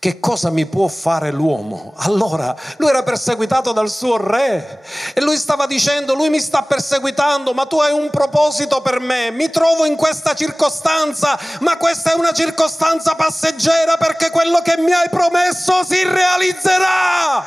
che cosa mi può fare l'uomo? Allora, lui era perseguitato dal suo re e lui stava dicendo, lui mi sta perseguitando, ma tu hai un proposito per me, mi trovo in questa circostanza, ma questa è una circostanza passeggera perché quello che mi hai promesso si realizzerà.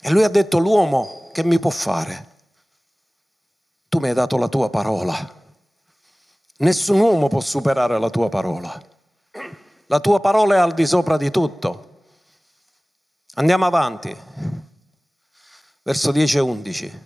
E lui ha detto, l'uomo che mi può fare? Tu mi hai dato la tua parola. Nessun uomo può superare la tua parola. La tua parola è al di sopra di tutto. Andiamo avanti. Verso 10 e 11.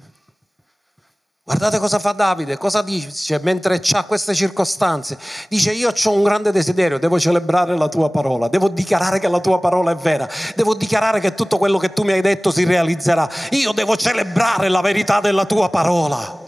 Guardate cosa fa Davide, cosa dice mentre ha queste circostanze. Dice io ho un grande desiderio, devo celebrare la tua parola, devo dichiarare che la tua parola è vera, devo dichiarare che tutto quello che tu mi hai detto si realizzerà. Io devo celebrare la verità della tua parola.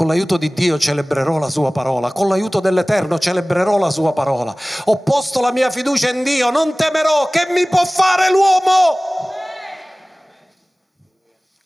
Con l'aiuto di Dio celebrerò la sua parola, con l'aiuto dell'Eterno celebrerò la sua parola. Ho posto la mia fiducia in Dio, non temerò che mi può fare l'uomo.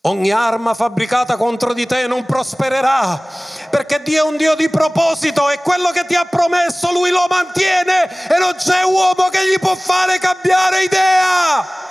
Ogni arma fabbricata contro di te non prospererà, perché Dio è un Dio di proposito e quello che ti ha promesso lui lo mantiene e non c'è uomo che gli può fare cambiare idea.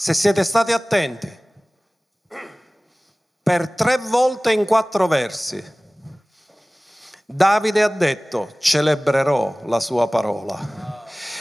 Se siete stati attenti, per tre volte in quattro versi, Davide ha detto, celebrerò la sua parola.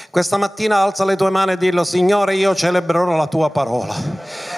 Questa mattina alza le tue mani e dillo, Signore, io celebrerò la tua parola.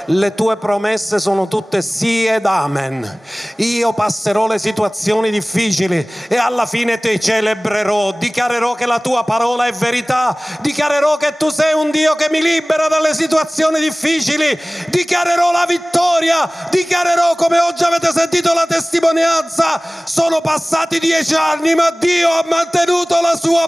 Le tue promesse sono tutte sì ed amen. Io passerò le situazioni difficili e alla fine ti celebrerò. Dichiarerò che la tua parola è verità. Dichiarerò che tu sei un Dio che mi libera dalle situazioni difficili. Dichiarerò la vittoria. Dichiarerò come oggi avete sentito la testimonianza. Sono passati dieci anni ma Dio ha mantenuto la sua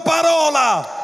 parola.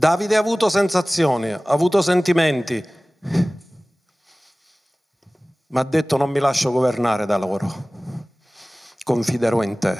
Davide ha avuto sensazioni, ha avuto sentimenti, ma ha detto non mi lascio governare da loro, confiderò in te,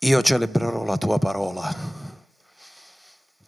io celebrerò la tua parola.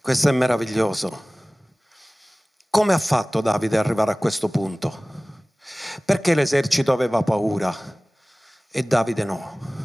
Questo è meraviglioso. Come ha fatto Davide ad arrivare a questo punto? Perché l'esercito aveva paura e Davide no?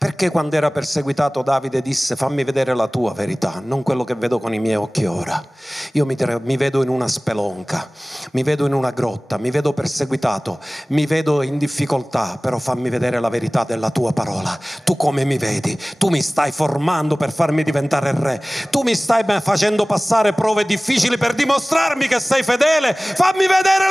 Perché quando era perseguitato Davide disse fammi vedere la tua verità, non quello che vedo con i miei occhi ora. Io mi, mi, vedo in una spelonca, mi vedo in una grotta, mi vedo perseguitato, mi vedo in difficoltà, però fammi vedere la verità della tua parola. Tu come mi vedi? Tu mi stai formando per farmi diventare re. Tu mi stai facendo passare prove difficili per dimostrarmi che sei fedele. Fammi vedere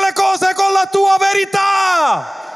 le cose con la tua verità.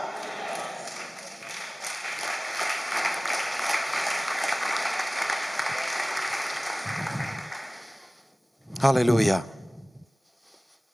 Alleluia.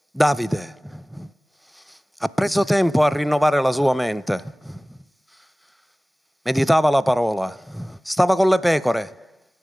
Davide ha preso tempo a rinnovare la sua mente, meditava la parola, stava con le pecore,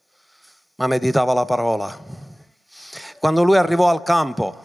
ma meditava la parola. Quando lui arrivò al campo,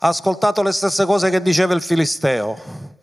ha ascoltato le stesse cose che diceva il Filisteo,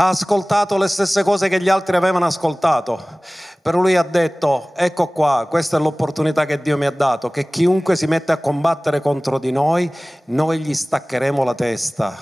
ha ascoltato le stesse cose che gli altri avevano ascoltato però lui ha detto, ecco qua, questa è l'opportunità che Dio mi ha dato, che chiunque si mette a combattere contro di noi, noi gli staccheremo la testa.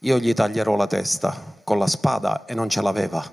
Io gli taglierò la testa con la spada e non ce l'aveva.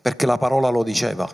Perché la parola lo diceva.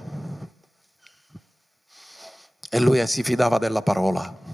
E lui si fidava della parola.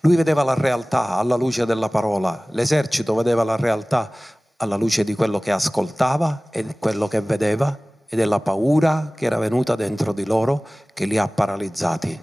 Lui vedeva la realtà alla luce della parola, l'esercito vedeva la realtà alla luce di quello che ascoltava e quello che vedeva e della paura che era venuta dentro di loro che li ha paralizzati.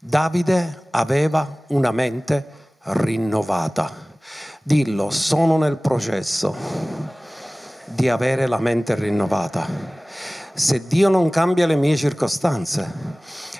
Davide aveva una mente rinnovata. Dillo, sono nel processo di avere la mente rinnovata. Se Dio non cambia le mie circostanze,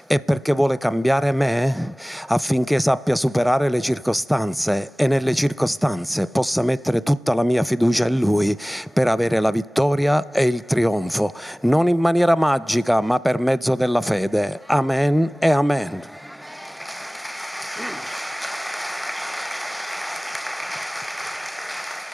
è perché vuole cambiare me affinché sappia superare le circostanze e nelle circostanze possa mettere tutta la mia fiducia in Lui per avere la vittoria e il trionfo, non in maniera magica ma per mezzo della fede. Amen e amen.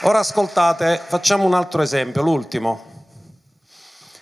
Ora ascoltate, facciamo un altro esempio, l'ultimo.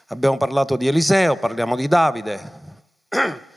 Abbiamo parlato di Eliseo, parliamo di Davide.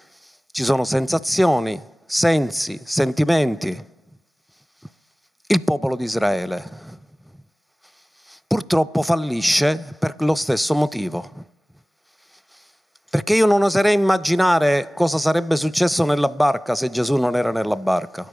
Ci sono sensazioni, sensi, sentimenti. Il popolo di Israele purtroppo fallisce per lo stesso motivo. Perché io non oserei immaginare cosa sarebbe successo nella barca se Gesù non era nella barca.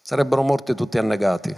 Sarebbero morti tutti annegati.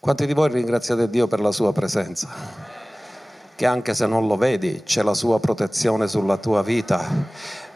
Quanti di voi ringraziate Dio per la sua presenza? Che anche se non lo vedi c'è la sua protezione sulla tua vita.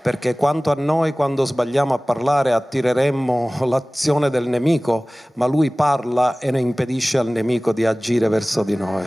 Perché quanto a noi quando sbagliamo a parlare attireremmo l'azione del nemico, ma lui parla e ne impedisce al nemico di agire verso di noi.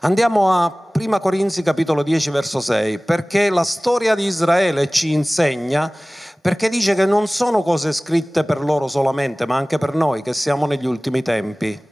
Andiamo a 1 Corinzi capitolo 10 verso 6, perché la storia di Israele ci insegna perché dice che non sono cose scritte per loro solamente, ma anche per noi che siamo negli ultimi tempi.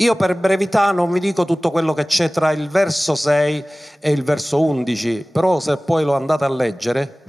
Io per brevità non vi dico tutto quello che c'è tra il verso 6 e il verso 11, però se poi lo andate a leggere,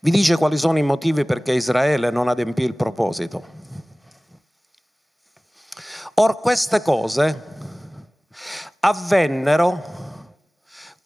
vi dice quali sono i motivi perché Israele non adempì il proposito. Or queste cose avvennero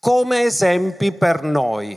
come esempi per noi,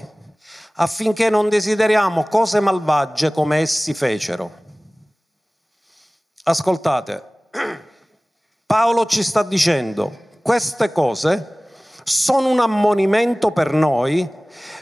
affinché non desideriamo cose malvagie come essi fecero. Ascoltate, Paolo ci sta dicendo, queste cose sono un ammonimento per noi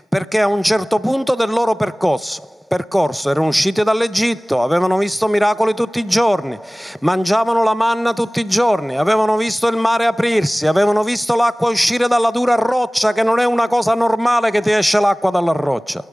perché a un certo punto del loro percorso, percorso erano usciti dall'Egitto, avevano visto miracoli tutti i giorni, mangiavano la manna tutti i giorni, avevano visto il mare aprirsi, avevano visto l'acqua uscire dalla dura roccia, che non è una cosa normale che ti esce l'acqua dalla roccia.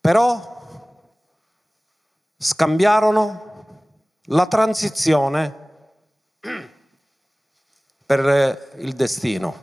Però scambiarono la transizione per il destino.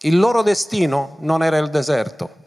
Il loro destino non era il deserto.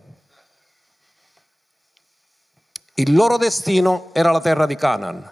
Il loro destino era la terra di Canaan.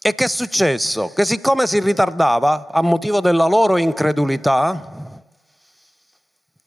E che è successo? Che siccome si ritardava a motivo della loro incredulità,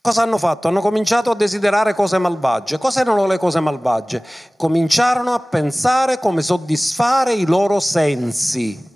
Cosa hanno fatto? Hanno cominciato a desiderare cose malvagie. Cos'erano le cose malvagie? Cominciarono a pensare come soddisfare i loro sensi.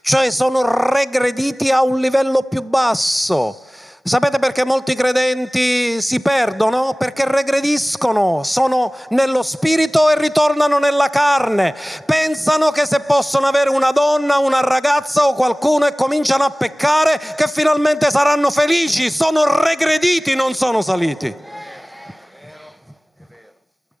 Cioè sono regrediti a un livello più basso. Sapete perché molti credenti si perdono? Perché regrediscono, sono nello spirito e ritornano nella carne. Pensano che se possono avere una donna, una ragazza o qualcuno e cominciano a peccare, che finalmente saranno felici. Sono regrediti, non sono saliti.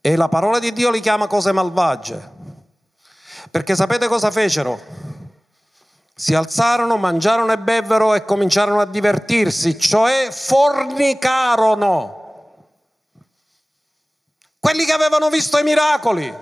E la parola di Dio li chiama cose malvagie. Perché sapete cosa fecero? Si alzarono, mangiarono e bevvero e cominciarono a divertirsi, cioè fornicarono. Quelli che avevano visto i miracoli,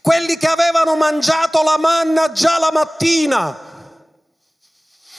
quelli che avevano mangiato la manna già la mattina,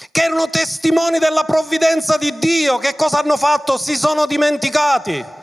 che erano testimoni della provvidenza di Dio, che cosa hanno fatto? Si sono dimenticati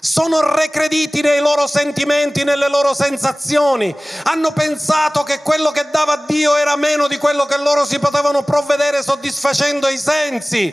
sono recrediti nei loro sentimenti, nelle loro sensazioni, hanno pensato che quello che dava Dio era meno di quello che loro si potevano provvedere soddisfacendo i sensi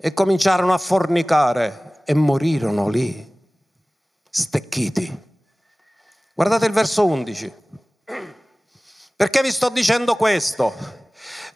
e cominciarono a fornicare e morirono lì, stecchiti. Guardate il verso 11. Perché vi sto dicendo questo?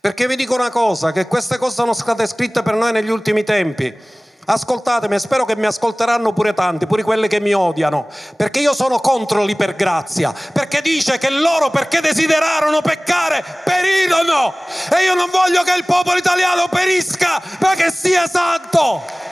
Perché vi dico una cosa, che queste cose sono state scritte per noi negli ultimi tempi Ascoltatemi, spero che mi ascolteranno pure tanti, pure quelli che mi odiano, perché io sono contro l'ipergrazia, perché dice che loro perché desiderarono peccare perirono e io non voglio che il popolo italiano perisca, ma che sia santo.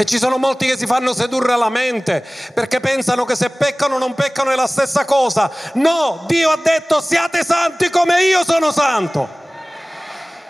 E ci sono molti che si fanno sedurre alla mente perché pensano che se peccano non peccano è la stessa cosa. No, Dio ha detto siate santi come io sono santo.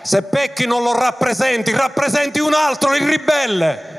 Se pecchi non lo rappresenti, rappresenti un altro, il ribelle.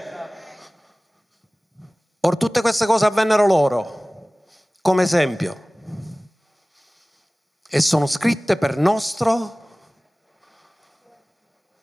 Or tutte queste cose avvennero loro come esempio e sono scritte per nostro,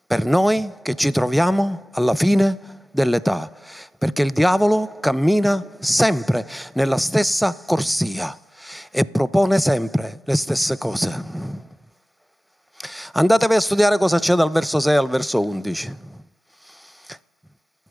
per noi che ci troviamo alla fine dell'età, perché il diavolo cammina sempre nella stessa corsia e propone sempre le stesse cose. Andatevi a studiare cosa c'è dal verso 6 al verso 11.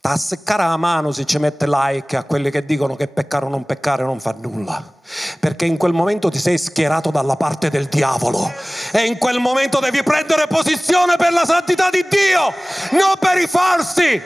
A seccare la mano si ci mette like a quelli che dicono che peccare o non peccare non fa nulla. Perché in quel momento ti sei schierato dalla parte del diavolo. E in quel momento devi prendere posizione per la santità di Dio, non per i falsi.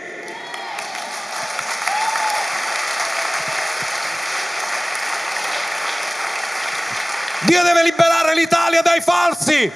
Dio deve liberare l'Italia dai falsi.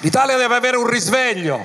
L'Italia deve avere un risveglio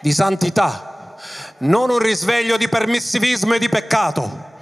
di santità, non un risveglio di permissivismo e di peccato.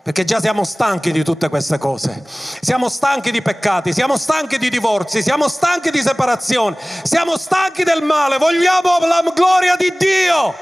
Perché già siamo stanchi di tutte queste cose. Siamo stanchi di peccati, siamo stanchi di divorzi, siamo stanchi di separazione, siamo stanchi del male, vogliamo la gloria di Dio.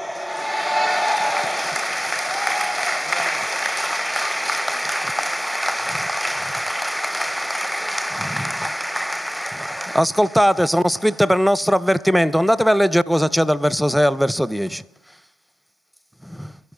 Ascoltate, sono scritte per nostro avvertimento. Andatevi a leggere cosa c'è dal verso 6 al verso 10.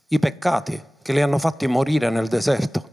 I peccati che li hanno fatti morire nel deserto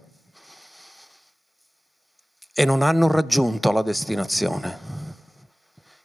e non hanno raggiunto la destinazione.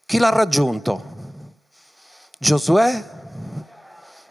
Chi l'ha raggiunto? Giosuè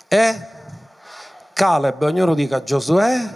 e Caleb, ognuno dica Giosuè,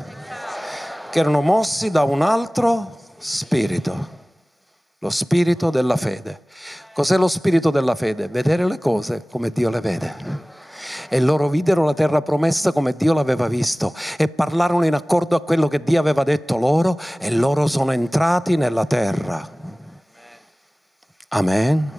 che erano mossi da un altro spirito, lo spirito della fede. Cos'è lo spirito della fede? Vedere le cose come Dio le vede. E loro videro la terra promessa come Dio l'aveva visto e parlarono in accordo a quello che Dio aveva detto loro e loro sono entrati nella terra. Amen.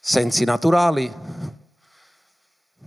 Sensi naturali,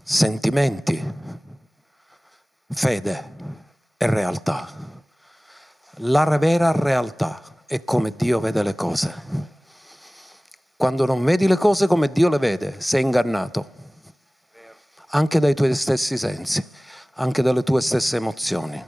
sentimenti, fede e realtà. La vera realtà è come Dio vede le cose. Quando non vedi le cose come Dio le vede, sei ingannato, anche dai tuoi stessi sensi, anche dalle tue stesse emozioni.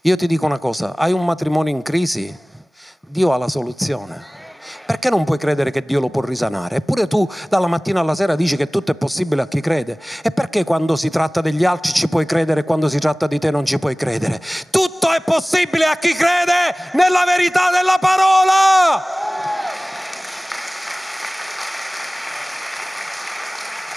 Io ti dico una cosa, hai un matrimonio in crisi, Dio ha la soluzione. Perché non puoi credere che Dio lo può risanare? Eppure tu dalla mattina alla sera dici che tutto è possibile a chi crede. E perché quando si tratta degli altri ci puoi credere e quando si tratta di te non ci puoi credere? Tutto è possibile a chi crede nella verità della parola.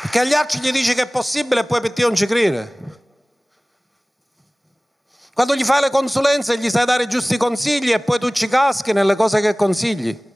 Perché agli altri gli dici che è possibile e poi per te non ci crede. Quando gli fai le consulenze gli sai dare i giusti consigli e poi tu ci caschi nelle cose che consigli.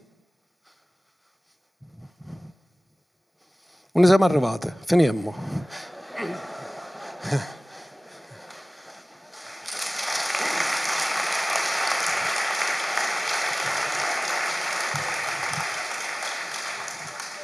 Non ne siamo arrivati, finiamo.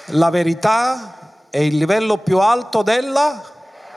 La verità è il livello più alto della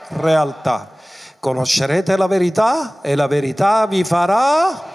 realtà. Conoscerete la verità e la verità vi farà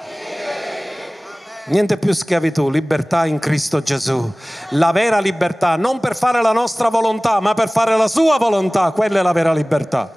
Niente più schiavitù, libertà in Cristo Gesù. La vera libertà, non per fare la nostra volontà, ma per fare la sua volontà, quella è la vera libertà.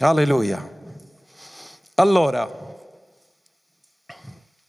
Alleluia. Allora,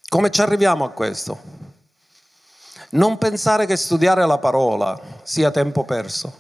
come ci arriviamo a questo? Non pensare che studiare la parola sia tempo perso.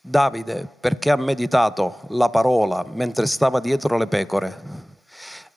Davide, perché ha meditato la parola mentre stava dietro le pecore,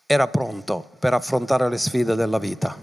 era pronto per affrontare le sfide della vita.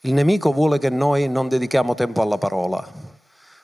Il nemico vuole che noi non dedichiamo tempo alla parola,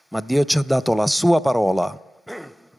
ma Dio ci ha dato la sua parola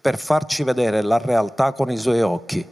per farci vedere la realtà con i suoi occhi.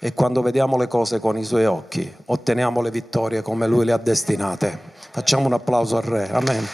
E quando vediamo le cose con i suoi occhi, otteniamo le vittorie come lui le ha destinate. Facciamo un applauso al Re. Amen.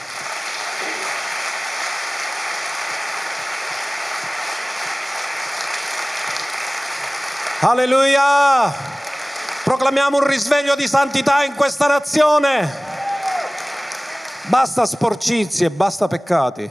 Alleluia! Proclamiamo un risveglio di santità in questa nazione. Basta sporcizie, basta peccati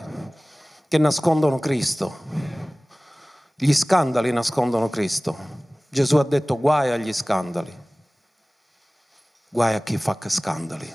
che nascondono Cristo. Gli scandali nascondono Cristo. Gesù ha detto guai agli scandali, guai a chi fa scandali.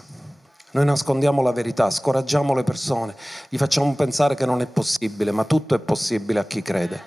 Noi nascondiamo la verità, scoraggiamo le persone, gli facciamo pensare che non è possibile, ma tutto è possibile a chi crede.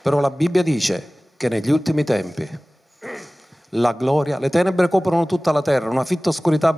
Però la Bibbia dice che negli ultimi tempi la gloria, le tenebre coprono tutta la terra, una fitta oscurità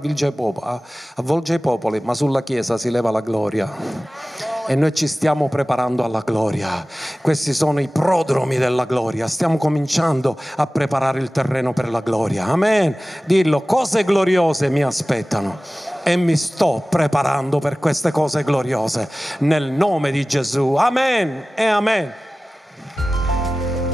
avvolge i, popoli, ma sulla Chiesa si leva la gloria. E noi ci stiamo preparando alla gloria. Questi sono i prodromi della gloria. Stiamo cominciando a preparare il terreno per la gloria. Amen. Dillo, cose gloriose mi aspettano e mi sto preparando per queste cose gloriose nel nome di Gesù. Amen e amen.